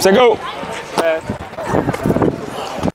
Say go.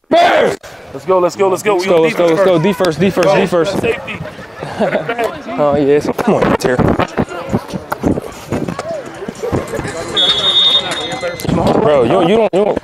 Bear. Let's go, let's go, let's go. Let's go, let's go, let's go. D first, D first, D first. Safety. Oh, yes. Come on, Terry. Bro, you, you don't, you don't,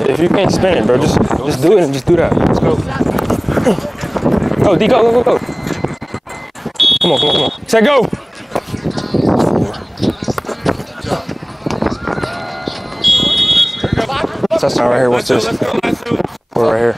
if you can't spin it, bro, just, just do it and just do that. Let's go. Go, D, go, go, go, go. Come on, come on, come on. Say go. Touchdown right here. What's this? We're right here.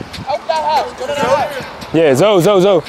Yeah, Zo, Zo, Zo.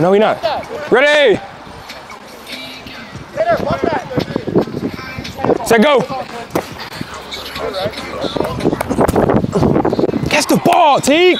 No, he not. Ready? Set, go. Catch the ball, T.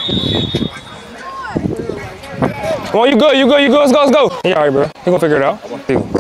On, you good, you good, you good. Let's go, let's go. Yeah, all right, bro. You gonna figure it out.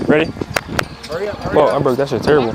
Ready? Whoa, I broke that shit terrible.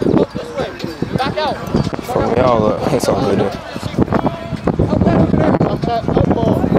Fuck me all up. It's all good, though.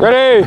Ready?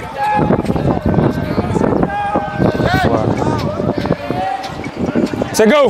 Say go.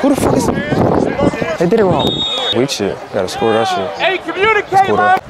Who the fuck is? They did it wrong. Weak shit. Gotta score that shit. Hey, communicate, that.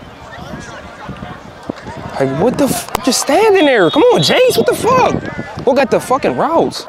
Like what the? F- just standing there. Come on, Jace. What the fuck? Who got the fucking routes?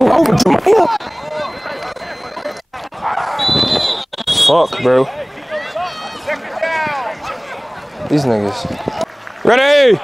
Over Jamaica? Fuck, bro. These niggas. Ready?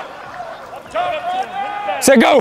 Say go.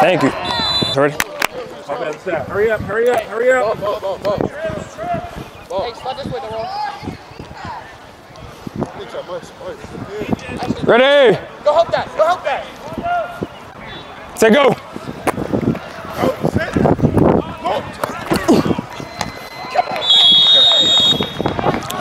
Thank you. Ready? Hurry up, hurry up, hurry up. Hey, slide this way, the. Ready? Go help that. Go help that. Say go. All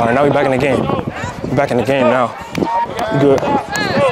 right, now we're back in the game. We're back in the game now. Good.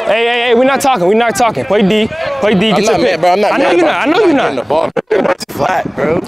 Hey, hey, hey, we're not talking. We're not talking. Play D. Play D. I'm Get your not pick. mad, bro. I'm not I know you're not. I know you're getting the not. ball. It's flat, bro.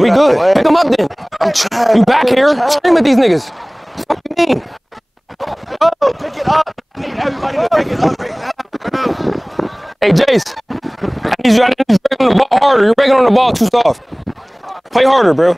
We good. Pick them up then. I'm trying. You back here? Scream at these niggas. What do you mean? Pick it up. I need everybody to pick it up right now. Hey, Jace. I need you. I need you breaking on the ball harder. You're breaking on the ball too soft. Play harder, bro.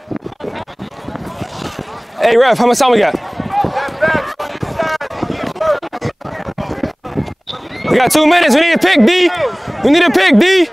Hey, ref, how much time we got? We got two minutes. We need a pick, D. We need a pick, D.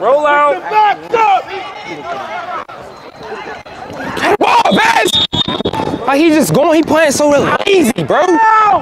Roll out. Backs pass. Like he just going. He playing so lazy, bro.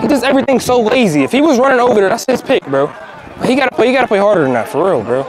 He does everything so lazy. If he was running over there, that's his pick, bro. He gotta play. He gotta play harder than that, for real, bro.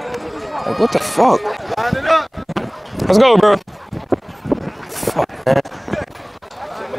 Like what the fuck? Line it up. Let's go, bro.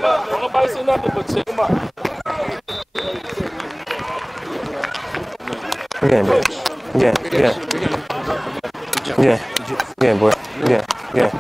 Don't nobody say nothing but check him up. Again, bro. Again, again. Again. Again, boy. Again. Again.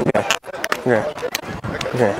Again. Again. Again.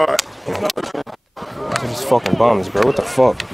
Alright. These just fucking bums, bro. What the fuck?